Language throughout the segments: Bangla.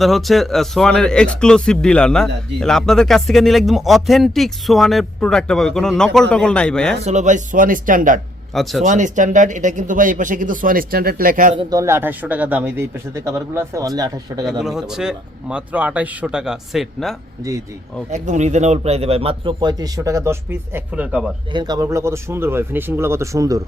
আপনার হচ্ছে সোয়ানের এক্সক্লুসিভ ডিলার। না? তাহলে আপনাদের কাছ থেকে নিলে একদম অথেন্টিক সোয়ানের প্রোডাক্টটা পাবে। কোনো নকল টকল নাই ভাই হ্যাঁ? আসলে ভাই সোয়ান স্ট্যান্ডার্ড আচ্ছা সোয়ান স্ট্যান্ডার্ড এটা কিন্তু ভাই এই পাশে কিন্তু সোয়ান স্ট্যান্ডার্ড লেখা আছে। কিন্তু অনলি 2800 টাকা দাম। এই যে এই পাশে যে কভারগুলো আছে অনলি 2800 টাকা দাম এগুলো হচ্ছে মাত্র আঠাইশশো টাকা সেট না? জি জি। একদম রিজনেবল প্রাইসে ভাই মাত্র 3500 টাকা 10 পিস এক ফুলের কভার দেখেন কভারগুলো কত সুন্দর ভাই ফিনিশিংগুলো কত সুন্দর।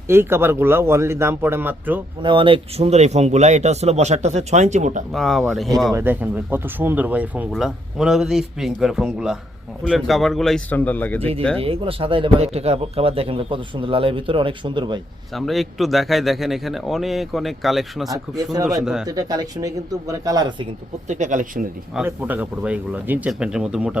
এই কভারগুলো অনলি দাম পড়ে মাত্র মানে অনেক সুন্দর এই ফোমগুলা এটা আসলে বসারটা হচ্ছে ছয় ইঞ্চি মোটা। বাবারে। দেখেন ভাই কত সুন্দর ভাই এই ফোনগুলা মনে হবে যে স্প্রিং করে ফোমগুলা ফুলের কাভারগুলো স্ট্যান্ডার্ড লাগে জি জি দেখতে। জি এইগুলো সাদা এলে ভাই একটা কাভার দেখেন ভাই কত সুন্দর লালের ভিতরে অনেক সুন্দর ভাই। আমরা একটু দেখাই দেখেন এখানে অনেক অনেক কালেকশন আছে খুব সুন্দর সুন্দর হ্যাঁ। প্রত্যেকটা কালেকশনে কিন্তু মানে কালার আছে কিন্তু প্রত্যেকটা কালেকশনেরই অনেক মোটা কাপড় ভাই এগুলো জিন্সের প্যান্টের মতো মোটা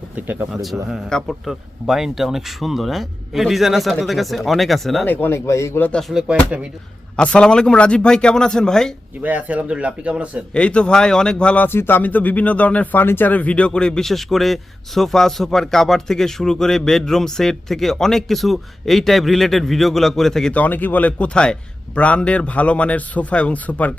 প্রত্যেকটা কাপড় আচ্ছা এগুলো। হ্যাঁ। কাপড়টা বাইনটা অনেক সুন্দর হ্যাঁ? এই ডিজাইন আছে আপনাদের কাছে? অনেক আছে না? অনেক অনেক ভাই এইগুলো তো আসলে কয়েকটা ভিডিও আসসালামু আলাইকুম রাজীব ভাই কেমন আছেন ভাই? জি ভাই আছি আলহামদুলিল্লাহ আপনি কেমন আছেন? এই তো ভাই অনেক ভালো আছি। তো আমি তো বিভিন্ন ধরনের ফার্নিচারের ভিডিও করে বিশেষ করে সোফা সোফার কাভার থেকে শুরু করে বেডরুম সেট থেকে অনেক কিছু এই টাইপ রিলেটেড ভিডিওগুলো করে থাকি। তো অনেকেই বলে কোথায়? ব্র্যান্ডের ভালো মানের সোফা এবং সোফার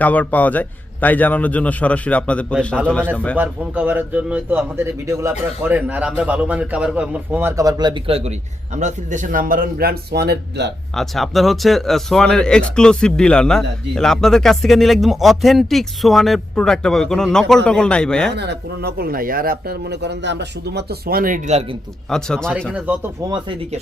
কাভার পাওয়া যায়। তাই জানানোর জন্য সরাসরি আপনাদের প্রতিষ্ঠান ভালো মানের সুপার ফোম কভারের জন্যই তো আমাদের এই ভিডিওগুলো আপনারা করেন আর আমরা ভালো মানের কভার ফোম আর কভারগুলো বিক্রয় করি। আমরা হচ্ছে দেশের নাম্বার ওয়ান ব্র্যান্ড সোয়ানের ডিলার আচ্ছা আপনার হচ্ছে সোয়ানের এক্সক্লুসিভ ডিলার না? তাহলে আপনাদের কাছ থেকে নিলে একদম অথেন্টিক সোয়ানের প্রোডাক্ট পাবে। কোনো নকল টকল নাই ভাই হ্যাঁ? না না কোনো নকল নাই। আর আপনার মনে করেন যে আমরা শুধুমাত্র সোয়ানের ডিলার কিন্তু। আচ্ছা, আচ্ছা, আমার আচ্ছা। এখানে যত ফোম আছে এদিকে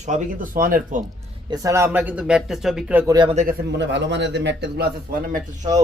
সবই কিন্তু সোয়ানের ফোম। এছাড়া আমরা কিন্তু ম্যাট্রেসও বিক্রয় করি। আমাদের কাছে মানে ভালো মানের যে ম্যাট্রেসগুলো আছে সোয়ানের ম্যাট্রেস সহ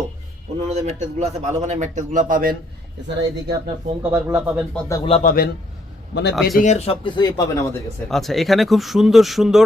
অন্যান্য যে ম্যাট্রেসগুলো আছে ভালো মানের ম্যাট্রেসগুলো পাবেন। এছাড়া এদিকে আপনার ফোম কভারগুলো পাবেন পাবেন। মানে আচ্ছা। বেডিং এর সবকিছুই পাবেন আমাদের কাছে। আচ্ছা এখানে খুব সুন্দর সুন্দর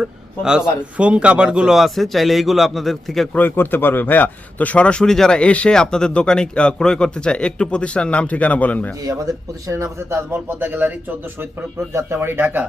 ফোম কাভারগুলো আছে। চাইলে এইগুলো আপনাদের থেকে ক্রয় করতে পারবে ভাইয়া। তো সরাসরি যারা এসে আপনাদের দোকানে ক্রয় করতে চায় একটু প্রতিষ্ঠানের নাম ঠিকানা বলেন ভাইয়া। জি আমাদের প্রতিষ্ঠানের নাম আছে তাজমহল পদ্মা গ্যালারি চোদ্দ শহীদপুর রোড যাত্রাবাড়ি ঢাকা।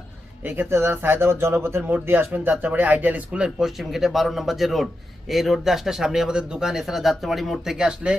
এই ক্ষেত্রে যারা সায়দাবাদ জনপথের মোড় দিয়ে আসবেন যাত্রাবাড়ি আইডিয়াল স্কুলের পশ্চিম গেটে বারো নম্বর যে রোড, এই রোড দিয়ে আসলে সামনে আমাদের দোকান। এছাড়া যাত্রাবাড়ি মোড় থেকে আসলে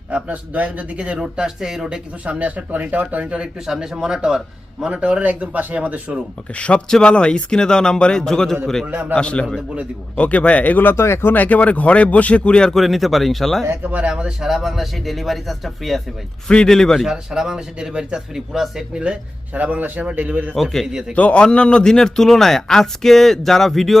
আপনার দয়াগঞ্জের দিকে যে রোডটা আসছে, এই রোডে কিছু সামনে আসলে টনি টাওয়ার টনি টাওয়ার একটু সামনে এসে মনা টাওয়ার। মনা টাওয়ারের একদম পাশেই আমাদের শোরুম ওকে সবচেয়ে ভালো হয় স্ক্রিনে দেওয়া নাম্বারে যোগাযোগ করে আসলে হবে। বলে দিব। ওকে ভাইয়া এগুলো তো এখন একেবারে ঘরে বসে কুরিয়ার করে নিতে পারে ইনশাল্লাহ একেবারে আমাদের সারা বাংলাদেশে ডেলিভারি চার্জটা ফ্রি আছে ভাই। ফ্রি ডেলিভারি সারা- সারা বাংলাদেশে ডেলিভারি চার্জ ফ্রি পুরো সেট নিলে সারা বাংলাদেশে আমরা ডেলিভারি চার্জ ফ্রি দিয়ে থাকি। তো অন্যান্য দিনের তুলনায় আজকে যারা ভিডিও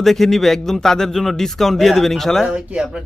দেখে নিবে একদম তাদের জন্য ডিসকাউন্ট দিয়ে দিবেন হয় কি আমরা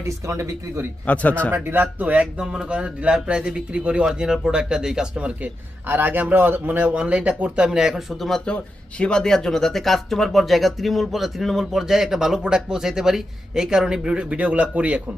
ডিসকাউন্টে বিক্রি করি। আচ্ছা, আচ্ছা। আমরা ডিলার তো একদম মনে করেন ডিলার প্রাইসে বিক্রি করি অরিজিনাল প্রোডাক্টটা দেই কাস্টমারকে আর আগে আমরা মানে অনলাইনটা করতাম না এখন শুধুমাত্র সেবা দেওয়ার জন্য যাতে কাস্টমার পর্যায়ে তৃণমূল তৃণমূল পর্যায়ে একটা ভালো প্রোডাক্ট পৌঁছাইতে পারি এই কারণে ভিডিওগুলো করি এখন।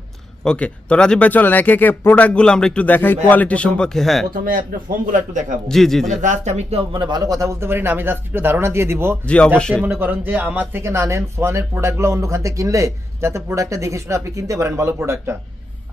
ওকে তো রাজীব ভাই চলেন একে একে প্রোডাক্টগুলো আমরা একটু দেখাই কোয়ালিটি সম্পর্কে হ্যাঁ। প্রথমে আপনার ফর্মগুলো একটু দেখাবো। জি, জি, জি। মানে জাস্ট আমি একটু মানে ভালো কথা বলতে পারি না আমি জাস্ট একটু ধারণা দিয়ে দিব। জি, অবশ্যই। মনে করেন যে আমার থেকে না নেন সোয়ানের প্রোডাক্টগুলো অন্য খান থেকে কিনলে যাতে প্রোডাক্টটা দেখে শুনে আপনি কিনতে পারেন ভালো প্রোডাক্টটা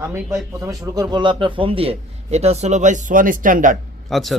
আমি ভাই প্রথমে শুরু করব আপনার ফোম দিয়ে। এটা হচ্ছে হলো ভাই সোয়ান স্ট্যান্ডার্ড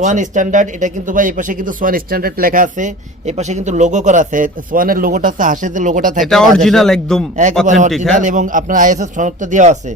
সোয়ান স্ট্যান্ডার্ড এটা কিন্তু ভাই এই পাশে কিন্তু সোয়ান স্ট্যান্ডার্ড লেখা আছে এই পাশে কিন্তু লোগো করা আছে। সোয়ানের লোগোটা আছে হাঁসের যে লোগোটা থাকে এটা অরিজিনাল একদম একবার অথেন্টিক অরিজিনাল হ্যাঁ এবং আপনার আইএসএস সনদটা দেওয়া আছে।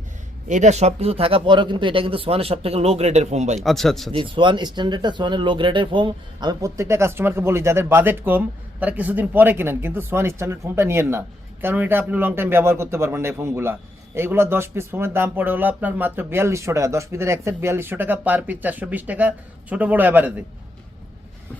এটা সবকিছু থাকা পরেও কিন্তু এটা কিন্তু সোয়ানের সব থেকে লো গ্রেডের ফোম ভাই। আচ্ছা আচ্ছা যে সোয়ান স্ট্যান্ডার্ডটা সোয়ানের লো গ্রেডের ফোম আমি প্রত্যেকটা কাস্টমারকে বলি যাদের বাজেট কম তারা কিছুদিন পরে কিনেন কিন্তু সোয়ান স্ট্যান্ডার্ড ফোমটা নিয়েন না। কারণ এটা আপনি লং টাইম ব্যবহার করতে পারবেন না এই ফোমগুলা এইগুলো দশ পিস ফোমের দাম পড়ে হলো আপনার মাত্র বিয়াল্লিশশো টাকা। দশ পিসের এক সেট বিয়াল্লিশশো টাকা পার পিস চারশো বিশ টাকা ছোট বড় অ্যাভারেজে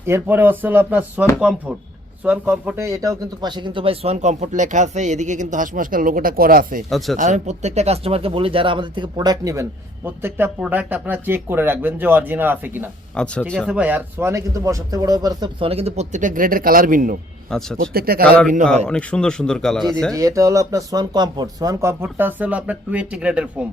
এরপরে হচ্ছে হলো আপনার সোয়ান কমফোর্ট সোয়ান কমফোর্টে এটাও কিন্তু পাশে কিন্তু ভাই সোয়ান কমফোর্ট লেখা আছে এদিকে কিন্তু হাসমাসকার লোগোটা করা আছে। আচ্ছা, আচ্ছা। আর আমি প্রত্যেকটা কাস্টমারকে বলি যারা আমাদের থেকে প্রোডাক্ট নেবেন প্রত্যেকটা প্রোডাক্ট আপনারা চেক করে রাখবেন যে অরিজিনাল আছে কিনা। আচ্ছা ঠিক আচ্ছা। আছে ভাই? আর সোয়ানে কিন্তু বড়- সবচেয়ে বড় ব্যাপার সোয়ানে কিন্তু প্রত্যেকটা গ্রেডের কালার ভিন্ন। আচ্ছা প্রত্যেকটা কালার ভিন্ন হয়। অনেক সুন্দর সুন্দর কালার আছে। জি এটা হলো আপনার সোয়ান কমফোর্ট সোয়ান কমফোর্টটা হচ্ছে হলো আপনার টু এইটি গ্রেডের ফোম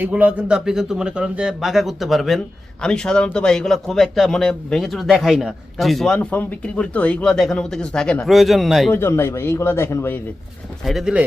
এইগুলো কিন্তু আপনি কিন্তু মনে করেন যে বাঁকা করতে পারবেন। আমি সাধারণত ভাই এগুলো খুব একটা মানে ভেঙে চুরে দেখাই না। কারণ। সোয়ান ফোম বিক্রি করি তো এইগুলো দেখানোর মতো কিছু থাকে না। প্রয়োজন নাই। প্রয়োজন নাই ভাই এইগুলো দেখেন ভাই এই যে সাইডে দিলে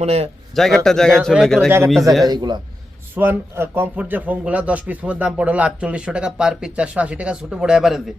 মানে জায়গাটা জায়গায় চলে গেলে একদম জায়গাটা জায়গায় হ্যাঁ? সোয়ান কমফোর্ট যে ফোমগুলা দশ পিস ফোমের দাম পড়ে হলো আটচল্লিশশো টাকা পার পিস চারশো আশি টাকা ছোট বড় অ্যাভারেজে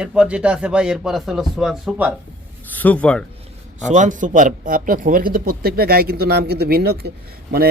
এরপর যেটা আছে ভাই এরপর আছে হলো Swan super super Swan super আপনার ফোমের কিন্তু প্রত্যেকটা গায়ে কিন্তু নাম কিন্তু ভিন্ন মানে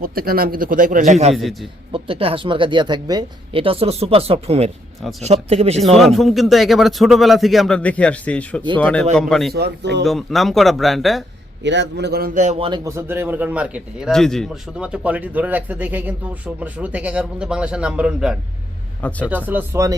প্রত্যেকটা নাম কিন্তু খোদাই করে লেখা আছে। প্রত্যেকটা হাসমার্কা দেওয়া থাকবে। এটা হচ্ছে সুপার সফট ফোমের আচ্ছা সব থেকে বেশি সোয়ান নরম। ফোম কিন্তু একেবারে ছোটবেলা থেকে আমরা দেখে আসছি সোয়ানের কোম্পানি একদম নামকরা ব্র্যান্ড হ্যাঁ? এরা মনে করেন যে অনেক বছর ধরে মনে করেন মার্কেটে এরা। মানে শুধুমাত্র কোয়ালিটি ধরে রাখতে দেখে কিন্তু মানে শুরু থেকে এখন পর্যন্ত বাংলাদেশের নাম্বার ওয়ান ব্র্যান্ড এটা। আসলে সোয়ান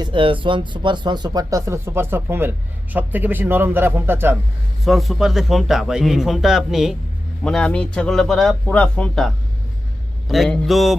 সোয়ান সুপার সোয়ান সুপারটা আসলে সুপার সফট ফোমের সব থেকে বেশি নরম দ্বারা ফোমটা চান সোয়ান সুপার যে ফোমটা ভাই এই ফোমটা আপনি মানে আমি ইচ্ছা করলে পরে পুরা ফোমটা একদম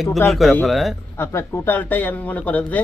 একদমই করে ফেলা আপনার টোটালটাই আমি মনে করেন যে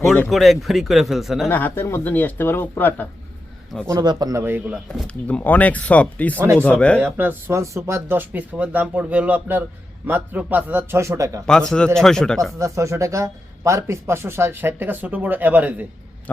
ফোল্ড করে একবারই করে ফেলছে না হাতের মধ্যে নিয়ে আসতে পারব পুরাটা। আচ্ছা। কোনো ব্যাপার না ভাই এগুলা। একদম অনেক সফট স্মুথ হবে। আপনার সোয়ান সুপার দশ পিস ফোমের দাম পড়বে হলো আপনার মাত্র পাঁচ হাজার ছয়শো টাকা। 5,600 টাকা। পাঁচ হাজার ছয়শো টাকা। পার পিস পাঁচশো ষাট টাকা ছোট বড় এভারেজে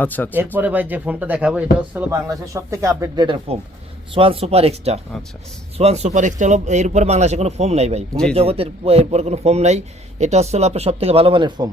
আচ্ছা আচ্ছা এরপরে ভাই যে ফোনটা দেখাবো এটা হচ্ছে বাংলাদেশের সব থেকে আপডেট গ্রেডের ফোন সোয়ান সুপার এক্সট্রা আচ্ছা সোয়ান সুপার এক্সট্রা হলো এর উপরে বাংলাদেশে কোনো ফোম নাই ভাই। ফোমের জগতের এরপরে কোনো ফোম নাই। এটা হচ্ছে আপনার সব থেকে ভালো মানের ফোম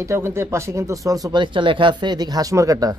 এটাও কিন্তু এর পাশে কিন্তু সোয়ান সুপার এক্সট্রা লেখা আছে এদিকে হাঁসমার্কাটা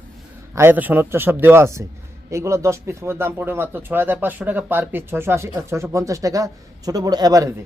আয়াত সনদটা সব দেওয়া আছে। এইগুলো দশ পিস দাম পড়বে মাত্র ছয় হাজার পাঁচশো টাকা পার পিস ছয়শো আশি ছয়শো পঞ্চাশ টাকা ছোট বড় এভারেজে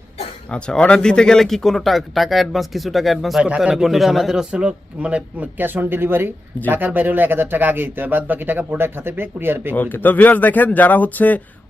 আচ্ছা অর্ডার দিতে গেলে কি কোনো টাকা অ্যাডভান্স কিছু টাকা অ্যাডভান্স করতে হয় না কন্ডিশন আমাদের হচ্ছিল মানে ক্যাশ অন ডেলিভারি টাকার বাইরে হলে এক হাজার টাকা আগে দিতে হয় বাদ বাকি টাকা প্রোডাক্ট হাতে পেয়ে কুরিয়ার পে করে ওকে তো ভিউয়ার্স দেখেন যারা হচ্ছে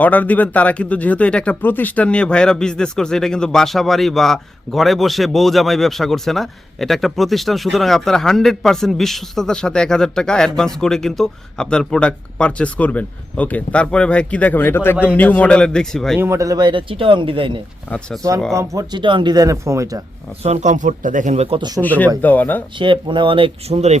অর্ডার দিবেন তারা কিন্তু যেহেতু এটা একটা প্রতিষ্ঠান নিয়ে ভাইয়েরা বিজনেস করছে এটা কিন্তু বাসা বাড়ি বা ঘরে বসে বউ জামাই ব্যবসা করছে না। এটা একটা প্রতিষ্ঠান সুতরাং আপনারা হান্ড্রেড পার্সেন্ট বিশ্বস্ততার সাথে এক হাজার টাকা অ্যাডভান্স করে কিন্তু আপনার প্রোডাক্ট পারচেস করবেন। ওকে তারপরে ভাই কি দেখাবেন? এটা তো একদম নিউ মডেলের দেখছি ভাই। নিউ মডেলের ভাই এটা চিটাং ডিজাইনে আচ্ছা আচ্ছা সোয়ান কমফোর্ট চিটাং ডিজাইনের ফোম এটা। সোয়ান কমফোর্টটা দেখেন ভাই কত সুন্দর শেপ ভাই। দেওয়া না? শেপ মানে অনেক সুন্দর এই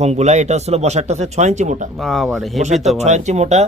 ফোমগুলা এটা হচ্ছে বসারটা হচ্ছে ছয় ইঞ্চি মোটা। বাবারে হেভি তো ছয় ভাই। ইঞ্চি মোটা।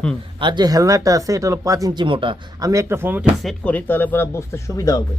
আর যে হেলনাটা আছে এটা হলো পাঁচ ইঞ্চি মোটা আমি একটা ফর্মেটে সেট করি তাহলে পরে বুঝতে সুবিধা হবে।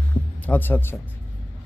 আচ্ছা আচ্ছা।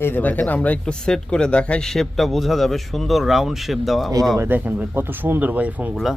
এই দেখেন আমরা একটু সেট করে দেখাই শেপটা বোঝা যাবে সুন্দর রাউন্ড শেপ দেওয়া। এই ভাই দেখেন ভাই কত সুন্দর ভাই এই ফোনগুলা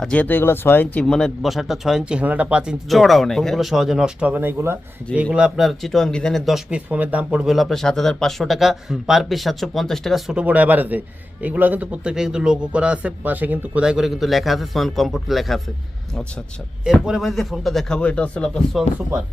আর যেহেতু এগুলো ছয় ইঞ্চি মানে বসারটা ছয় ইঞ্চি হেলনাটা পাঁচ ইঞ্চি তো চওড়া অনেক, সহজে নষ্ট হবে না এগুলা। এগুলো আপনার চিটোয়াং ডিজাইনের দশ পিস ফোমের দাম পড়বে হলো আপনার সাত হাজার পাঁচশো টাকা পার পিস সাতশো পঞ্চাশ টাকা ছোট বড় অ্যাভারেজে এগুলো কিন্তু প্রত্যেকটা কিন্তু লোগো করা আছে পাশে কিন্তু খোদাই করে কিন্তু লেখা আছে সোয়ান কমফোর্ট লেখা আছে। আচ্ছা আচ্ছা। এরপরে ভাই যে ফোনটা দেখাবো এটা হচ্ছে আপনার সোয়ান সুপার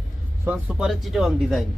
সোয়ান সুপারের চিটোয়াং ডিজাইন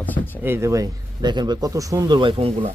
আচ্ছা আচ্ছা। এই যে ভাই দেখেন ভাই কত সুন্দর ভাই ফোনগুলা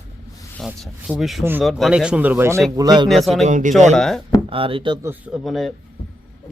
আচ্ছা খুবই সুন্দর অনেক সুন্দর ভাই সবগুলা অনেক চড়া। হ্যাঁ? আর এটা তো মানে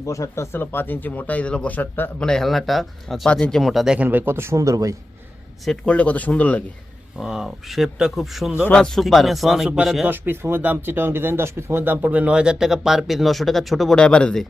বসারটা ছিল পাঁচ ইঞ্চি মোটা এই বসারটা মানে হেলনাটা আচ্ছা, পাঁচ ইঞ্চি মোটা। দেখেন ভাই কত সুন্দর ভাই। সেট করলে কত সুন্দর লাগে। শেপটা খুব সুন্দর আর সুপার পিস ফোমের দাম চিটাং ডিজাইন দশ পিস ফোমের দাম পড়বে নয় হাজার টাকা পার পিস টাকা ছোট বড় হ্যাঁ?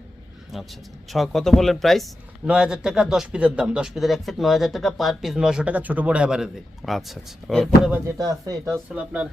আচ্ছা আচ্ছা। কত বললেন প্রাইস নয় হাজার টাকা দশ পিসের দাম দশ পিসের এক সেট নয় হাজার টাকা পার পিস নশো টাকা ছোট বড় আচ্ছা আচ্ছা। এরপরে যেটা আছে এটা হচ্ছে আপনার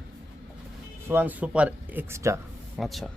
সোয়ান সুপার এক্সট্রা আচ্ছা।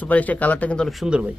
সুপার এক্সট্রা কালারটা কিন্তু অনেক সুন্দর ভাই।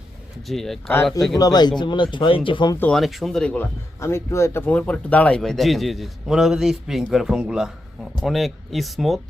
জি কালারটা কিন্তু ভাই মানে খুব ছয় ইঞ্চি ফোম তো অনেক সুন্দর এগুলা। আমি একটু একটা ফোমের পর একটু দাঁড়াই ভাই দেখেন। জি জি। মনে হবে যে স্প্রিং করে ফোমগুলা অনেক স্মুথ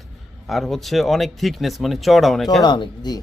আর হচ্ছে অনেক থিকনেস মানে চড়া অনেক চড়া হ্যাঁ? অনেক জি।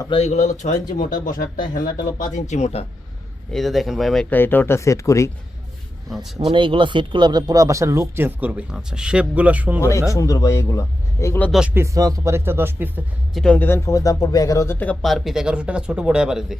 আপনার এগুলো হলো ছয় ইঞ্চি মোটা বসারটা হেলনাটা হলো পাঁচ ইঞ্চি মোটা। এই যে দেখেন ভাই আমি একটা এটা ওটা সেট করি। মানে এইগুলা সেট করলে আপনার পুরো বাসার লুক চেঞ্জ করবে। আচ্ছা শেপগুলো সুন্দর অনেক সুন্দর ভাই এগুলা। দশ পিস সুপার দশ পিস চিটং ডিজাইন ফোমের দাম পড়বে এগারো হাজার টাকা পার পিস এগারোশো টাকা ছোট বড় অ্যাভারেজে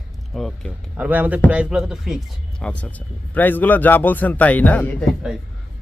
ওকে ওকে আর ভাই আমাদের প্রাইসগুলো কিন্তু ফিক্সড আচ্ছা আচ্ছা। প্রাইসগুলো যা বলছেন তাই না? এটাই প্রাইস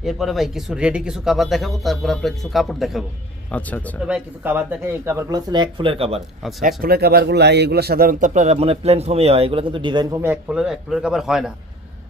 এরপরে ভাই কিছু রেডি কিছু কাবার দেখাবো তারপর আপনার কিছু কাপড় দেখাবো। আচ্ছা আচ্ছা। ভাই কিছু কাবার দেখাই এই কাবারগুলো হচ্ছে এক ফুলের কাবার আচ্ছা, এক আচ্ছা। ফুলের কাবারগুলো এগুলো সাধারণত আপনার মানে প্লেন ফোমে হয় এগুলো কিন্তু ডিজাইন ফোমে এক ফুলের এক ফুলের কাবার হয় না।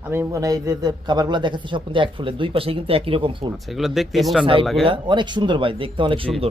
আমি মানে এই যে কাবারগুলো দেখাচ্ছি সব কিন্তু এক ফুলের দুই পাশে কিন্তু একই রকম ফুল। আচ্ছা এগুলো দেখতে স্ট্যান্ডার্ড লাগে। অনেক সুন্দর ভাই দেখতে অনেক সুন্দর।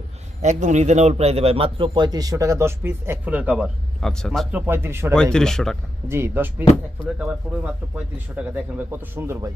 একদম রিজনেবল প্রাইসে ভাই মাত্র পঁয়ত্রিশশো টাকা দশ পিস এক ফুলের কাবার আচ্ছা আচ্ছা। মাত্র পঁয়ত্রিশশো টাকা পঁয়ত্রিশশো এগুলা। টাকা। জি দশ পিস এক ফুলের কাবার পুরো মাত্র পঁয়ত্রিশশো টাকা। দেখেন ভাই কত সুন্দর ভাই।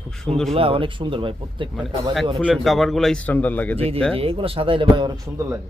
খুব সুন্দর অনেক সুন্দর ভাই প্রত্যেকটা মানে কাবারই এক ফুলের সুন্দর। কাভারগুলা স্ট্যান্ডার্ড লাগে জি জি জি এগুলো সাদাইলে ভাই অনেক সুন্দর লাগে।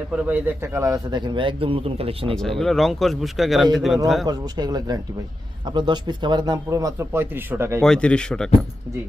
এরপরে ভাই এই যে একটা কালার আছে দেখেন ভাই একদম নতুন কালেকশন আচ্ছা, এগুলো এগুলো রং কস বুস্কা গ্যারান্টি এগুলো দিবেন রং হ্যাঁ? কস বুসকা এগুলো গ্যারান্টি ভাই। আপনার দশ পিস খাবারের দাম পড়বে মাত্র পঁয়ত্রিশশো টাকা। পঁয়ত্রিশশো টাকা। জি।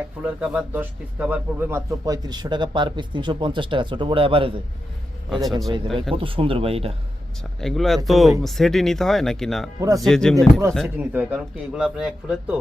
এক ফুলের কাবার দশ পিস খাবার পড়বে মাত্র পঁয়ত্রিশশো টাকা পার পিস তিনশো পঞ্চাশ টাকা ছোট বড় অ্যাভারেজে এই আচ্ছা, দেখেন ভাই ভাই কত সুন্দর ভাই এটা। আচ্ছা এগুলো এত সেটই নিতে হয় নাকি না? পুরো যেমনি নিতে হয়? নিতে হয়। কারণ কি এগুলো আপনার এক ফুলের তো।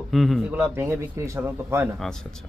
এগুলো ভেঙে বিক্রি সাধারণত হয় না। আচ্ছা আচ্ছা।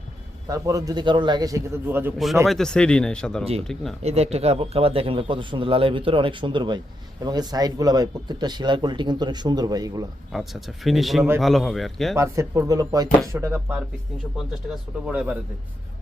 তারপরে যদি কারও লাগে সেক্ষেত্রে যোগাযোগ করলে সবাই তো সেটই নেয় সাধারণত ঠিক না? এই যে একটা খাবার দেখেন ভাই কত সুন্দর লালের ভিতরে অনেক সুন্দর ভাই। এবং এই সাইডগুলা ভাই প্রত্যেকটা শিলার কোয়ালিটি কিন্তু অনেক সুন্দর ভাই এগুলা। আচ্ছা আচ্ছা ফিনিশিং ভালো হবে আর কি হ্যাঁ? পার সেট পড়বে হলো পঁয়ত্রিশশো টাকা পার পিস তিনশো পঞ্চাশ টাকা ছোট বড় এবারেতে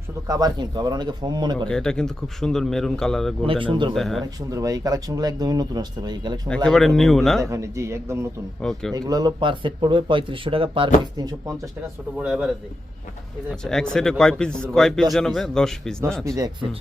শুধু কাবার কিন্তু আবার অনেকে ফোম মনে করে। এটা কিন্তু খুব সুন্দর মেরুন কালারের গোল্ডেন অনেক সুন্দর ভাই হ্যাঁ? অনেক সুন্দর ভাই এই কালেকশনগুলো একদমই নতুন আসছে ভাই এই কালেকশন একেবারে new না? দেখানি জি একদম নতুন। ওকে এগুলো হলো পার সেট পড়বে পঁয়ত্রিশশো টাকা পার পিস তিনশো পঞ্চাশ টাকা ছোট বড় এভারেজে আচ্ছা এক সেটে কয় পিস কয় পিস জানাবে 10 পিস না দশ পিস এক সেট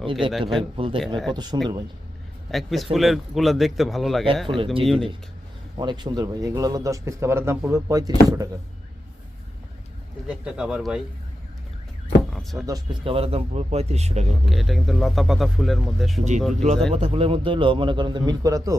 এই ওকে দেখতে ভাই দেখেন ফুল দেখেন কত সুন্দর ভাই। এক পিস ফুলেরগুলা দেখতে ভালো লাগে হ্যাঁ? একদম। ইউনিক অনেক সুন্দর ভাই। এগুলো হলো দশ পিস কাভারের দাম পড়বে পঁয়ত্রিশশো টাকা। এই যে একটা কাভার ভাই। আচ্ছা। দশ পিস কাভারের দাম পড়বে পঁয়ত্রিশশো টাকা এটা কিন্তু লতা পাতা ফুলের মধ্যে জি সুন্দর লতা পাতা ফুলের মধ্যে হলো মনে করেন যে মিল করা তো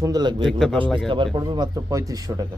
সুন্দর লাগবে দেখতে ভালো লাগে কাভার পড়বে মাত্র পঁয়ত্রিশশো টাকা।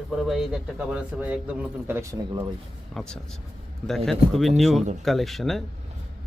এরপরে ভাই এই যে একটা কাভার আছে ভাই একদম নতুন কালেকশন এগুলো ভাই। আচ্ছা আচ্ছা। দেখেন খুবই নিউ। কালেকশনে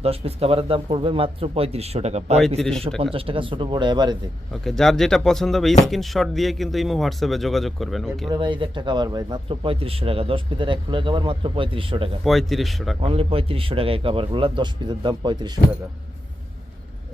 দশ পিস কাভারের দাম পড়বে মাত্র পঁয়ত্রিশশো টাকা 3500 টাকা। পঞ্চাশ টাকা ছোট বড় এবারেতে ওকে যার যেটা পছন্দ হবে স্ক্রিনশট দিয়ে কিন্তু ইমো হোয়াটসঅ্যাপে যোগাযোগ করবেন ওকে। ভাই এই একটা কাভার ভাই মাত্র পঁয়ত্রিশশো টাকা দশ পিসের এক ফুলের কাভার মাত্র পঁয়ত্রিশশো টাকা। পঁয়ত্রিশশো টাকা। অনলি পঁয়ত্রিশশো টাকা এই কাভারগুলো দশ পিসের দাম পঁয়ত্রিশশো টাকা।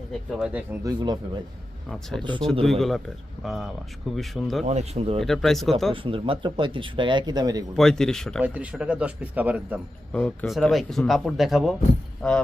এই একটা ভাই দেখেন দুই গুলো গোলাপি ভাই। আচ্ছা এটা হচ্ছে দুই গোলাপের। বাহ বাহ খুবই সুন্দর। অনেক সুন্দর এটার price কত? সুন্দর। মাত্র পঁয়ত্রিশশো টাকা একই দামের এগুলো। পঁয়ত্রিশশো টাকা। পঁয়ত্রিশশো টাকা দশ পিস কাভারের দাম। ওকে এছাড়া ভাই কিছু কাপড় দেখাবো।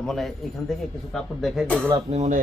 মানে এখান থেকে কিছু কাপড় দেখাই যেগুলো আপনি মানে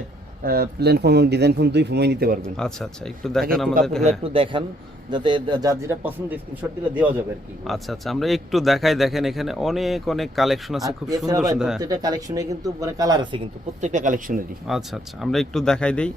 প্লেন ফর্ম ডিজাইন ফর্ম দুই ফর্মই নিতে পারবেন। আচ্ছা আচ্ছা একটু আগে দেখেন একটু আমাদেরকে কাপড়গুলো হ্যাঁ। একটু দেখান যাতে যার যেটা পছন্দ স্ক্রিনশট দিলে দেওয়া যাবে আর কি। আচ্ছা আচ্ছা আমরা একটু দেখাই দেখেন এখানে অনেক অনেক কালেকশন আছে খুব সুন্দর সুন্দর হ্যাঁ। প্রত্যেকটা কালেকশনে কিন্তু মানে কালার আছে কিন্তু প্রত্যেকটা কালেকশনেরই আচ্ছা আচ্ছা আমরা একটু দেখাই দেই।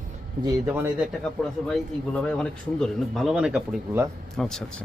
জি যেমন এই যে একটা কাপড় আছে ভাই এইগুলো ভাই অনেক সুন্দর অনেক ভালো মানের কাপড় এগুলো। আচ্ছা আচ্ছা।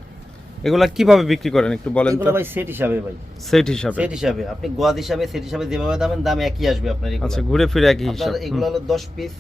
এগুলা কীভাবে বিক্রি করেন একটু বলেন তো? ভাই সেট হিসাবে ভাই। সেট হিসাবে? সেট হিসাবে। আপনি গোয়াদ হিসাবে সেট হিসাবে যেভাবে দামেন দাম একই আসবে আপনার এগুলো। আচ্ছা ঘুরে ফিরে একই হিসাব। এগুলো হলো দশ পিস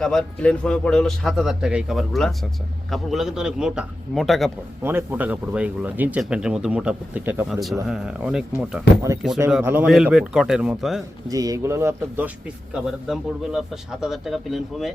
কাভার প্লেন ফর্মে পড়ে হলো সাত হাজার টাকা এই কাভারগুলো আচ্ছা আচ্ছা। কাপড়গুলো কিন্তু অনেক মোটা। মোটা কাপড়? অনেক মোটা কাপড় ভাই এগুলো। জিন্সের প্যান্টের মতো মোটা প্রত্যেকটা কাপড় আচ্ছা এগুলো। হ্যাঁ হ্যাঁ, অনেক মোটা। অনেক মোটা ভালো মানের ভেলভেট কটের মতো হ্যাঁ? জি এগুলো হলো আপনার দশ পিস কাভারের দাম পড়বে হলো আপনার সাত হাজার টাকা প্লেন ফর্মে।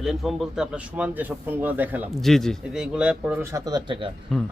প্লেন ফর্ম বলতে আপনার সমান যে সব ফর্মগুলো দেখালাম। জি জি। এই যে এগুলো পড়ে হলো সাত হাজার টাকা।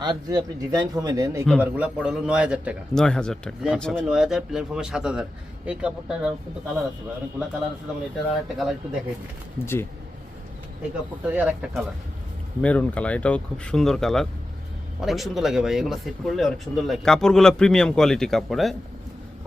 আর যদি আপনি ডিজাইন ফর্মে নেন এই কাভারগুলো পড়ে হলো নয় হাজার টাকা। নয় হাজার টাকা ডিজাইন ফর্মে নয় হাজার প্লেন ফর্মে সাত হাজার। এই কাপড়টার কিন্তু কালার আছে ভাই, অনেকগুলো কালার আছে যেমন এটার আর একটা কালার একটু দেখাই দিই। জি। এই কাপড়টারই আর একটা কালার মেরুন কালার এটাও খুব সুন্দর কালার অনেক সুন্দর লাগে ভাই এগুলো সেট করলে অনেক সুন্দর লাগে। কাপড়গুলো প্রিমিয়াম কোয়ালিটি কাপড় হ্যাঁ?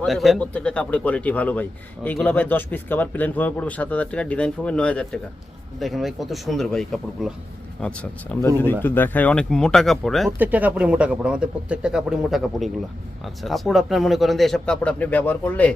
দেখেন। প্রত্যেকটা কাপড়ের কোয়ালিটি ভালো ভাই। এইগুলো ভাই দশ পিস কাভার প্লেন ফর্মে পড়বে সাত হাজার টাকা ডিজাইন ফর্মে নয় হাজার টাকা। দেখেন ভাই কত সুন্দর ভাই কাপড়গুলো। আচ্ছা আচ্ছা। আমরা যদি একটু দেখাই অনেক মোটা কাপড়? প্রত্যেকটা কাপড়ে মোটা কাপড় আমাদের প্রত্যেকটা কাপড়ে মোটা কাপড় এগুলো। আচ্ছা আচ্ছা। কাপড় আপনার মনে করেন যে এসব কাপড় আপনি ব্যবহার করলে।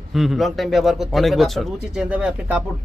লং টাইম ব্যবহার করতে অনেক বছর। রুচি চেঞ্জ হবে আপনি কাপড়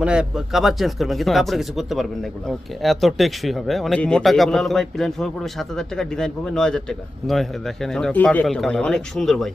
মানে কাভার চেঞ্জ করবেন কিন্তু আচ্ছা। কাপড়ে কিছু করতে পারবেন না এগুলো। ওকে এত টেকসই হবে অনেক মোটা কাপড় ভাই প্লেন ফর্মে পড়বে সাত হাজার টাকা ডিজাইন নয় হাজার টাকা। নয় দেখেন যেমন এটা পার্পল কালার অনেক সুন্দর ভাই।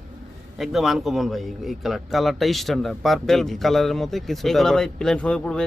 একদম আনকমন ভাই এই- কালারটা কালারটা স্ট্যান্ডার্ড পার্পল। কালারের মধ্যে কিছুটা এগুলো ভাই প্লেন ফর্মে পড়বে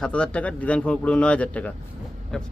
সাত হাজার টাকা ডিজাইন ফর্মে পড়বে নয় হাজার টাকা।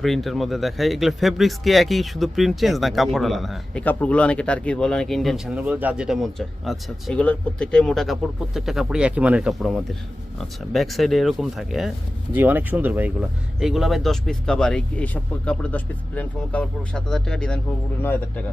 প্রিন্টের মধ্যে দেখাই। এগুলো ফেব্রিক্স কি একই শুধু প্রিন্ট চেঞ্জ না কাপড় আলাদা? হ্যাঁ এই কাপড়গুলো অনেকে টার্কি বলে অনেকে ইন্ডিয়ান চ্যানেল বলে যার যেটা মন চায়। আচ্ছা আচ্ছা। এগুলোর প্রত্যেকটাই মোটা কাপড় প্রত্যেকটা কাপড়ই একই মানের কাপড় আমাদের। আচ্ছা ব্যাক সাইডে এরকম থাকে হ্যাঁ? জি অনেক সুন্দর ভাই এগুলো। এইগুলো ভাই দশ পিস কাবার এই এইসব কাপড়ে দশ পিস প্লেন ফর্ম কাবার পড়বে সাত হাজার টাকা ডিজাইন ফর্ম পড়বে নয় হাজার টাকা।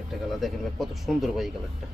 একটা কালার দেখেন ভাই কত সুন্দর ভাই এই কালারটা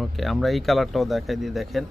ওকে আমরা এই কালারটাও দেখাই দিয়ে দেখেন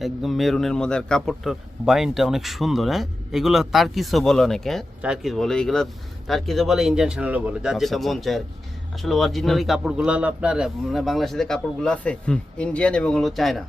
একদম মেরুনের মধ্যে আর কাপড়টার বাইনটা অনেক সুন্দর হ্যাঁ? এগুলো তার কিছু বলে অনেকে হ্যাঁ? টার্কিজ বলে এগুলো টার্কিজও বলে ইন্ডিয়ান চ্যানেলও বলে যার আচ্ছা, যেটা আচ্ছা। মন চায় আর কি। আসলে অরিজিনালি কাপড়গুলো হলো আপনার মানে বাংলাদেশে কাপড়গুলো আছে ইন্ডিয়ান এবং হলো চায়না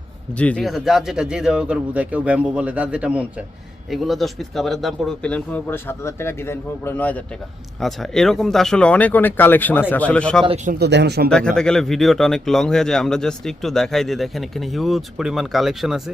ঠিক আছে যার যেটা যে ব্যবহার করে বুঝায় কেউ ব্যাম্বো বলে যার যেটা মন চায়। এগুলো দশ পিস কাভারের দাম পড়বে প্লেন ফর্মে পড়ে সাত হাজার টাকা ডিজাইন ফর্মে পড়ে নয় হাজার টাকা। আচ্ছা এরকম তো আসলে অনেক অনেক কালেকশন আছে। আসলে সব কালেকশন তো দেখানো সম্ভব দেখাতে গেলে ভিডিওটা অনেক লং হয়ে যায়। আমরা জাস্ট একটু দেখাই দিই। দেখেন এখানে হিউজ পরিমাণ কালেকশন আছে।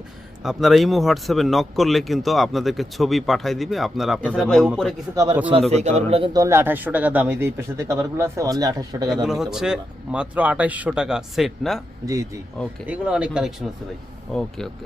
আপনারা ইমো হোয়াটসঅ্যাপে নক করলে কিন্তু আপনাদেরকে ছবি পাঠাই দিবে। আপনারা আপনাদের মন মতো উপরে কিছু কাভারগুলো পছন্দ আছে। এই করতে কাভারগুলো পারবেন। কিন্তু অনলি 2800 টাকা দাম। এই যে এই পেছনে কাভারগুলো আছে অনলি 2800 টাকা দাম এগুলো হচ্ছে মাত্র আঠাইশশো টাকা সেট না? জি জি। ওকে এগুলো অনেক কালেকশন আছে ভাই। ওকে ওকে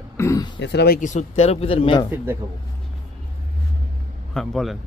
এছাড়া ভাই কিছু 13 পিসের ম্যাট। সেট দেখাবো। হ্যাঁ বলেন।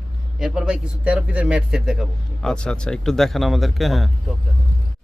এরপর ভাই কিছু 13 পিসের ম্যাট সেট দেখাবো। আচ্ছা আচ্ছা একটু দেখান আমাদেরকে হ্যাঁ।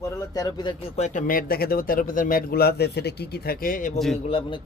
পরে হলো 13 পিসের কি- কয়েকটা ম্যাট দেখা দেবো 13 পিসের ম্যাটগুলা সেটা কি কি থাকে এবং। এগুলা মানে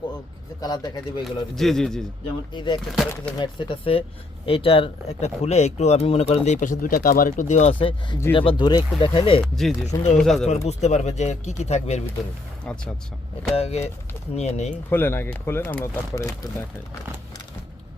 কালার দেখা দেবো এগুলো জি জি জি জি। যেমন এই যে একটা তেরো ম্যাট সেট আছে এইটার একটা খুলে একটু আমি মনে করেন যে এই পাশে দুইটা কাভার একটু দেওয়া আছে এটা। আবার ধরে একটু দেখাইলে জি জি সুন্দর বোঝা বুঝতে পারবে যে কি কি থাকবে এর ভিতরে। আচ্ছা আচ্ছা। এটা আগে নিয়ে নেই। খোলেন আগে খোলেন আমরা তারপরে একটু দেখাই।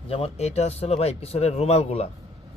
যেমন এটা আসলে ভাই পিছনের রুমালগুলা।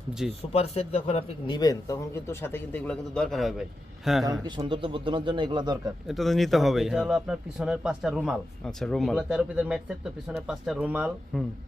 জি। সুপার সেট যখন আপনি নিবেন তখন কিন্তু সাথে কিন্তু এগুলো কিন্তু দরকার হয় ভাই। হ্যাঁ কারণ হ্যাঁ। কি সৌন্দর্য বর্ধনের জন্য এগুলো দরকার। এটা তো নিতে হবেই এটা হ্যাঁ। হলো আপনার পিছনের পাঁচটা রুমাল। আচ্ছা রুমাল। এগুলো তেরো পিসের ম্যাট সেট তো পিছনে পাঁচটা রুমাল।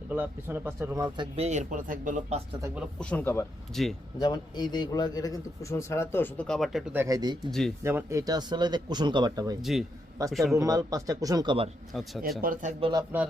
এগুলো পিছনে পাঁচটা রুমাল থাকবে এরপরে থাকবে হলো পাঁচটা থাকবে হলো কুশন কাভার জি। যেমন এই যে এগুলো এটা কিন্তু কুশন ছাড়া তো শুধু কাভারটা একটু দেখাই দিই। জি। যেমন এটা আসলে যে কুশন কাভারটা ভাই। জি পাঁচটা রুমাল পাঁচটা কুশন কাভার আচ্ছা আচ্ছা। এরপরে থাকবে হলো আপনার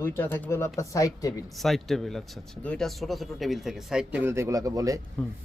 দুইটা থাকবে হলো আপনার সাইড টেবিল সাইড টেবিল আচ্ছা আচ্ছা। দুইটা ছোট ছোট টেবিল থাকে সাইড টেবিল যেগুলোকে বলে।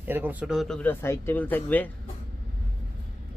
এরকম ছোট ছোট দুটো সাইড টেবিল থাকবে।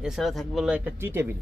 এছাড়া থাকবে হলো একটা টি টেবিল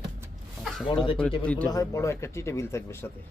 আচ্ছা, বড় যে টি তারপরে টেবিল হয় বড় একটা টি টেবিল থাকবে সাথে।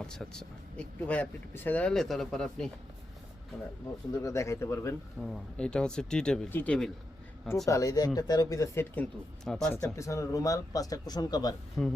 আচ্ছা আচ্ছা। একটু ভাই আপনি একটু পিছিয়ে দাঁড়ালে তাহলে পরে আপনি মানে সুন্দর করে দেখাইতে পারবেন। ও, এইটা হচ্ছে tea table tea table total এই যে একটা তেরো পিসের সেট কিন্তু। আচ্ছা, পাঁচটা আচ্ছা। পিছনের রুমাল পাঁচটা কুশন কভার।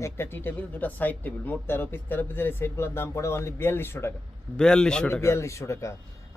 একটা টি টেবিল দুটা সাইড টেবিল মোট তেরো পিস তেরো পিসের এই সেটগুলোর দাম পড়ে অনলি বিয়াল্লিশশো টাকা। বিয়াল্লিশশো টাকা। বিয়াল্লিশশো টাকা।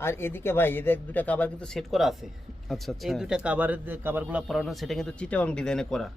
আর এদিকে ভাই এদের দুটা কাবার কিন্তু সেট করা আছে। আচ্ছা আচ্ছা। এই দুটা কাভারের কাভারগুলো পরানো সেটা কিন্তু চিটাং ডিজাইনে করা।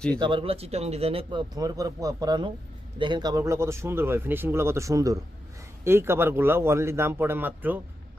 জি এই কাভারগুলো চিটাং ডিজাইনে ফোমের উপরে পরানো। দেখেন কাভারগুলো কত সুন্দর ভাই ফিনিশিংগুলো কত সুন্দর। এই কাভারগুলো অনলি দাম পড়ে মাত্র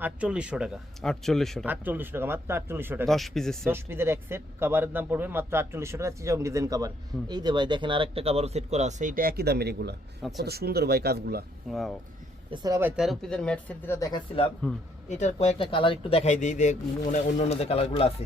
আটচল্লিশশো টাকা। আটচল্লিশশো টাকা। আটচল্লিশশো টাকা মাত্র আটচল্লিশশো টাকা। দশ পিসের দশ পিসের এক সেট কাভারের দাম পড়বে মাত্র আটচল্লিশশো টাকা চিটাং ডিজাইন কাভার এই যে ভাই দেখেন আরেকটা কাভারও সেট করা আছে এটা একই দামের এগুলা। আচ্ছা কত সুন্দর ভাই কাজগুলা। এছাড়া ভাই তেরো পিসের ম্যাট সেট যেটা দেখাচ্ছিলাম এটার কয়েকটা কালার একটু দেখাই দিই যে মানে অন্য অন্য যে কালারগুলো আছে।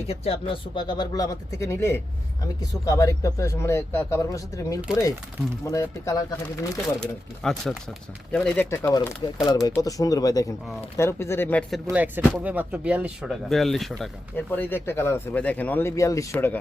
এক্ষেত্রে আপনার সুপার কাভারগুলো আমাদের থেকে নিলে আমি কিছু কাভার একটু আপনার মানে কাভারগুলোর সাথে মিল করে মানে আপনি কালার কাছা কিন্তু নিতে পারবেন আর কি। আচ্ছা আচ্ছা আচ্ছা। যেমন এই যে একটা কাভার কালার ভাই কত সুন্দর ভাই দেখেন। তেরো পিসের এই ম্যাট সেটগুলো এক সেট পড়বে মাত্র বিয়াল্লিশশো টাকা। বিয়াল্লিশশো টাকা। এরপরে এই যে একটা কালার আছে ভাই দেখেন অনলি বিয়াল্লিশশো টাকা।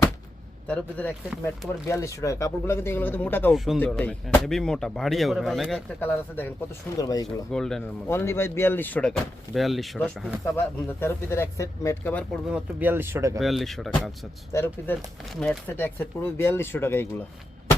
তেরো পিসের এক সেট ম্যাট কভার বিয়াল্লিশশো টাকা। কাপড়গুলো কিন্তু এগুলো কিন্তু মোটা কাপড় প্রত্যেকটাই। হেভি মোটা ভারী এই অনেক একটা কালার আছে দেখেন কত সুন্দর ভাই এগুলো। গোল্ডেনের মধ্যে। অনলি ভাই বিয়াল্লিশশো টাকা। বিয়াল্লিশশো দশ টাকা পিস হ্যাঁ। কাভার পিসের এক সেট ম্যাট কাভার পড়বে মাত্র বিয়াল্লিশশো টাকা। বিয়াল্লিশশো টাকা আচ্ছা আচ্ছা। তেরো পিসের ম্যাট সেট এক সেট পড়বে বিয়াল্লিশশো টাকা এগুলো।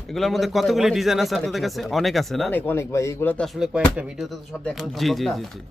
এগুলোর মধ্যে কতগুলি ডিজাইন আছে আপনাদের কাছে? অনেক আছে না? অনেক অনেক ভাই। এগুলো তো আসলে কয়েকটা ভিডিওতে তো সব দেখানো সম্ভব জি জি জি।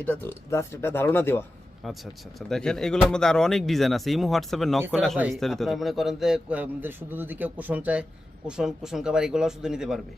এটা তো জাস্ট একটা ধারণা দেওয়া। আচ্ছা আচ্ছা আচ্ছা। দেখেন এগুলোর মধ্যে আরও অনেক ডিজাইন আছে। ইমো হোয়াটসঅ্যাপে নক করলে আসলে বিস্তারিত আপনার মনে করেন যে আমাদের শুধু যদি কেউ কুশন চায় কুশন কুশন কাবার এগুলো শুধু নিতে পারবে।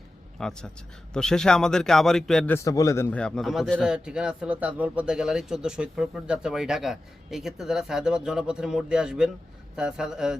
আচ্ছা আচ্ছা। তো শেষে আমাদেরকে আবার একটু অ্যাড্রেসটা বলে দেন ভাই আপনাদের আমাদের ঠিকানা ছিল তাজমহল পদ্মা গ্যালারি চোদ্দ শহীদ ফরপুর যাত্রাবাড়ি ঢাকা। এই ক্ষেত্রে যারা সায়দাবাদ জনপথের মোড় দিয়ে আসবেন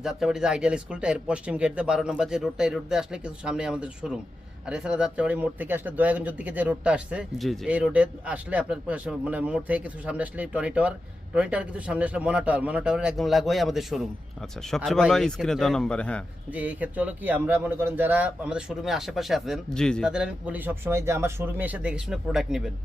যাত্রাবাড়ি যে আইডিয়াল স্কুলটা এর পশ্চিম গেট দিয়ে বারো নম্বর যে রোডটা এই রোড দিয়ে আসলে কিছু সামনে আমাদের শোরুম আর এছাড়া যাত্রাবাড়ি মোড় থেকে আসলে দয়াগঞ্জের দিকে যে রোডটা আসছে জি জি। এই রোডে আসলে আপনার মানে মোড় থেকে কিছু সামনে আসলে টনি টাওয়ার টনি টাওয়ার কিছু সামনে আসলে মনা টাওয়ার মনা টাওয়ারের একদম লাগোই আমাদের শোরুম আচ্ছা সবচেয়ে ভালো স্ক্রিনে দেওয়া নাম্বারে হ্যাঁ। যে এই ক্ষেত্রে হলো কি আমরা মনে করেন যারা আমাদের শোরুমে আশেপাশে আছেন জি জি। তাদের আমি বলি সবসময় যে আমার শোরুমে এসে দেখে শুনে প্রোডাক্ট নেবেন।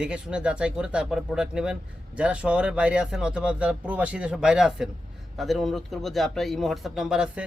দেখে শুনে যাচাই করে তারপরে প্রোডাক্ট নেবেন। যারা শহরের বাইরে আছেন অথবা যারা প্রবাসী দেশের বাইরে আছেন তাদের অনুরোধ করব যে আপনার ইমো হোয়াটসঅ্যাপ নাম্বার আছে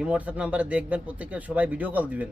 ইমো হোয়াটসঅ্যাপ নাম্বারে দেখবেন প্রত্যেককে সবাই ভিডিও কল দিবেন।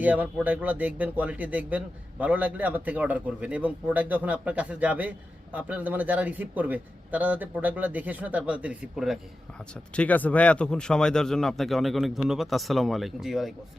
দিয়ে আমার প্রোডাক্টগুলো দেখবেন কোয়ালিটি দেখবেন ভালো লাগলে আমার থেকে অর্ডার করবেন। এবং প্রোডাক্ট যখন আপনার কাছে যাবে আপনার মানে যারা রিসিভ করবে তারা যাতে প্রোডাক্টগুলো দেখে শুনে তারপর যাতে রিসিভ করে রাখে। আচ্ছা ঠিক আছে ভাই এতক্ষণ সময় দেওয়ার জন্য আপনাকে অনেক অনেক ধন্যবাদ। আসসালামু আলাইকুম। জি ওয়ালাইকুম আসসালাম।